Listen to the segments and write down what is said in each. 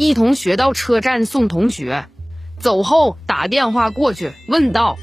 一同学到车站送同学。走后打电话过去问道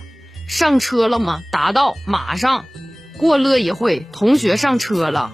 上车了吗？答到马上。过了一会同学上车了。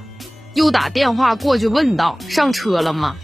又打电话过去问道上车了吗？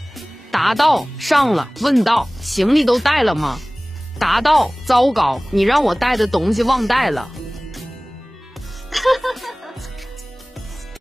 答到上了。问道行李都带了吗？答到糟糕你让我带的东西忘带了。